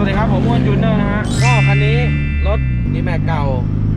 วัสดีครับ ผมอ้วนจูเนอร์นะฮะก็คันนี้รถรีแมกเก่า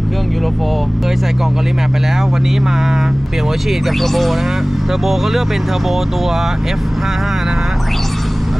เครื่องยูโรโฟเคยใส่กล่องกับรีแมกไปแล้ว วันนี้มาเปลี่ยนหัวฉีดกับเทอร์โบนะฮะ เทอร์โบก็เลือกเป็นเทอร์โบตัว F55 นะฮะ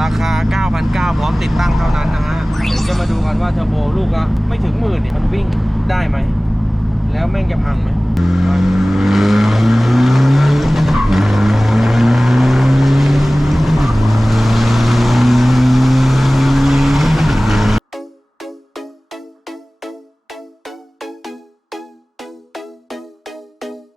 ราคา 9,900 พร้อมติดตั้งเท่านั้นนะฮะ เดี๋ยวจะมาดูกันว่าเทอร์โบลูกละไม่ถึงหมื่นเนี่ยมันวิ่งได้ไหม แล้วแม่งจะพังไหม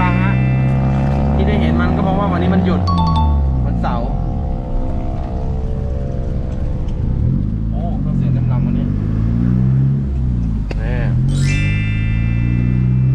บางฮะที่ได้เห็นมันก็เพราะว่าวันนี้มันหยุดวันเสาร์โอ้เครื่องเสียงเต็มลำวันนี้นี่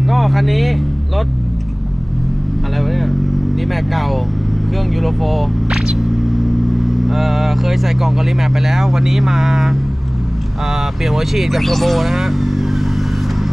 ก็คันนี้รถ อะไรวะเนี่ยดีแม็กเก่าเครื่องยูโรโฟเอ่อเคยใส่กล่องกับรีแมปไปแล้ว วันนี้มาเเปลี่ยนหัวฉีดกับเทอร์โบนะฮะ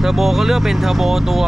อร์โบก็เลือกเป็นเทอร์โบตัว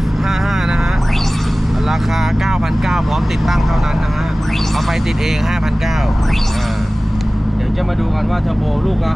F55 นะฮะ ราคา 9,900 พร้อมติดตั้งเท่านั้นนะฮะ เอาไปติดเอง 5,900เดี๋ยวจะมาดูกันว่าเทอร์โบลูกละ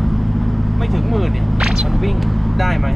ไม่ถึงหมื่นเนี่ย มันวิ่งได้ไหม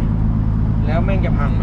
แล้วแม่งจะพังไหม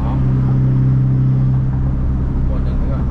อ๋อกดหนึ่งไว้ก่อน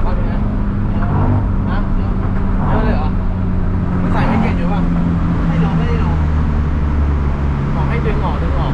เข้าดีนะฮะเยอะเลยเหรอมันใส่ไม่เก่งอยู่ป่ะ ไม่ลองไม่ได้ลอง บอกให้ดึงออกดึงออก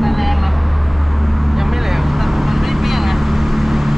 แต่แรงนะ ยังไม่แรง แต่มันไม่เปรี้ยงนะ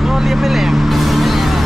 โน้เรียบไม่แรง มันไม่แรงอะ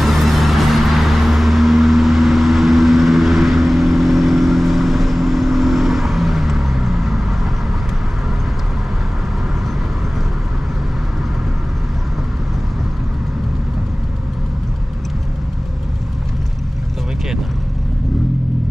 ตัวไม่เก่งอะ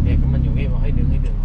เอกมันอยู่นี่บอกให้ดึงให้ดึง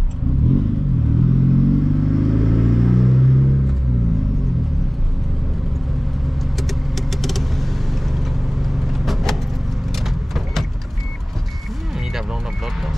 อืมมีดับลงดับรถเหรอ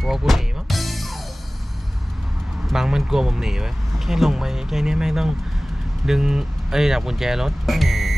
กลัวกูหนีมั้งบางมันกลัวผมหนีไว้ยแค่ล งไปแค่นี้แม่งต้องดึง เอ้ยดับกุญแจรถอืม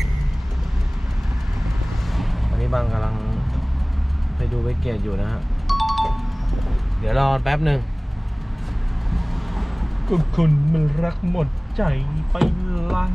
ตอนนี้บางกำลังไปดูเวกเกตอยู่นะฮะ เดี๋ยวรอแป๊บหนึ่งก็คุณมันรักหมดใจไปแล้ว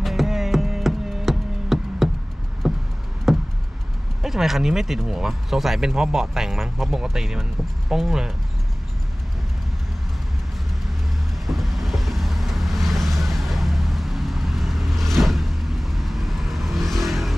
เอ้ยทำไมคันนี้ไม่ติดหัววะ สงสัยเป็นเพราะเบาะแต่งมั้ง เพราะปกตินี่มันป้งเลย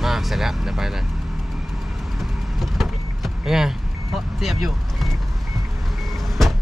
มาเสร็จ แล้วเดี๋ยวไปเลยเป็นไงเพราะเสียบอยู่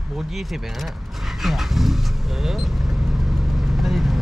บูทยี่สิบเองนะเนี่ยเออ ไม่ได้ดูดู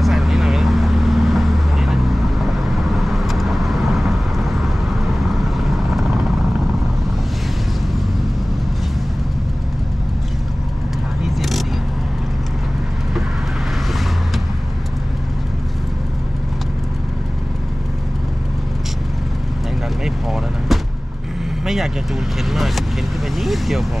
เดียวพอ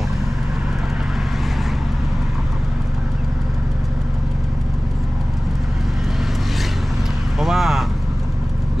เพราะว่า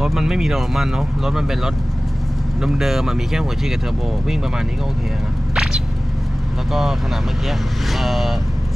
รถมันไม่มีระบบน้ำมันเนาะรถมันเป็นรถเดิมๆมันมีแค่หัวฉีดกับเทอร์โบ วิ่งประมาณนี้ก็โอเคนะ แล้วก็ขนาดเมื่อกี้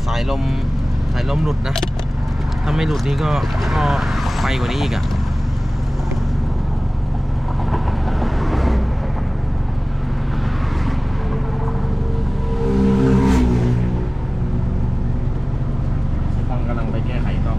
สายลมสายลมหลุดนะ ถ้าไม่หลุดนี่ก็ก็ไปกว่านี้อีกอะ่ะ กำลังไปแก้ไขต่อ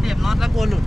เสียบน็อตแล้วกลัวหลุด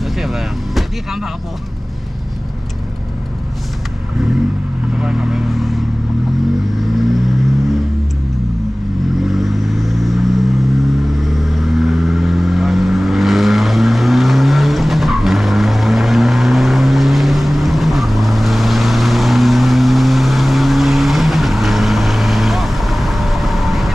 แล้วเสียบอะไรอะเสียบที่ค้ำฝากระโปรง ค่อยๆขับไป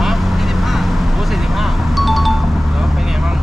ฮะ สี่สิบห้า โอ้สี่สิบห้าแล้วเป็นไงบ้าง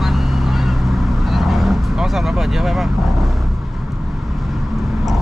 มันน้อยลงอะไรดี ลองสับระเบิดเยอะไปป่ะ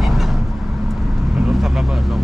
นิดนึง มันลดสับระเบิดลง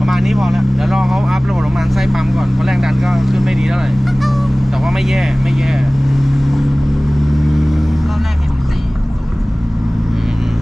ประมาณนี้พอแล้ว เดี๋ยวรอเขาอัพระบบน้ำมันไส้ปั๊มก่อน เพราะแรงดันก็ขึ้นไม่ดีเท่าไหร่ แต่ว่าไม่แย่ ไม่แย่ รอบแรกเห็นสี่ศูนย์ อืม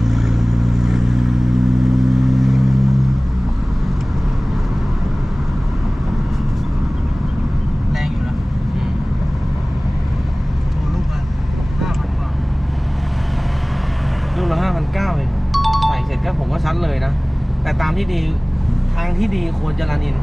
แรงอยู่นะ อืม โอ้ลูกละห้าพันกว่า ลูกละห้าพันเก้าเองใส่เสร็ จก็ผมก็ซัดเลยนะ แต่ตามที่ดีทางที่ดีควรจะรันอิน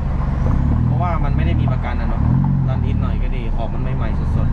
เพราะว่ามันไม่ได้มีประกันนะเนาะรันอินหน่อยก็ดี ของมันใหม่ๆสด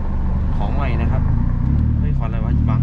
ๆ ของใหม่นะครับ เฮ้ย ขออะไรวะบัง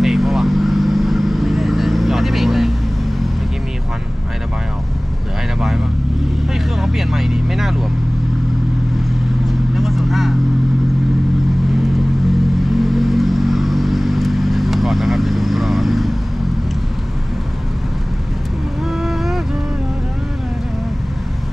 เบรกปะวะ ไม่แน่ใจ จอด ไม่ได้เบรกแรง เมื่อกี้มีควันไอระบายออกหรือไอระบายปะเฮ้ยเครื่องเขาเปลี่ยนใหม่ดิไม่น่าหลวม นึกว่าศูนย์ห้า ดูก่อนนะครับเดี๋ยวดูก่อน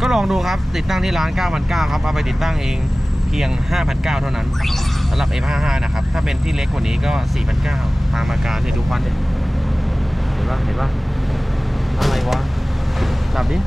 ก็ล องดูครับ ติดตั้งที่ร้าน 9,900 ครับ เอาไปติดตั้งเองเพียง 5,900 เท่านั้นสำหรับ F55 นะครับ ถ้าเป็นที่เล็กกว่านี้ก็ 4,900 ตามอาการเนี่ยดูควันดิเห็นปะเห็นปะอะไรวะดับดิ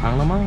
ขังแล้วมั้ง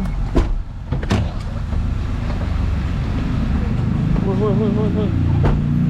หุ้ยหุ้ยหุ้ยหุ้ยหุ้ย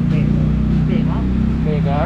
เบรกเบรกแล้วเบรกเหรอ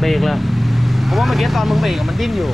เบรกแหละเพราะว่าเมื่อกี้ตอนมึงเบรกอะมันดิ้นอยู่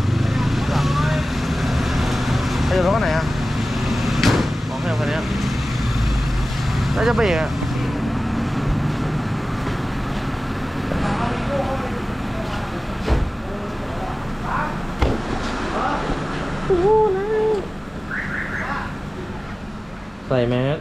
ไปอยู่รถคันไหนอะมองให้คันเนี้ยน่าจะเบรกอะใส่แมส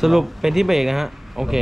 สรุปเป็นที่เบรกนะฮะ โอเค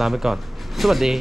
ลาไปก่อน สวัสดี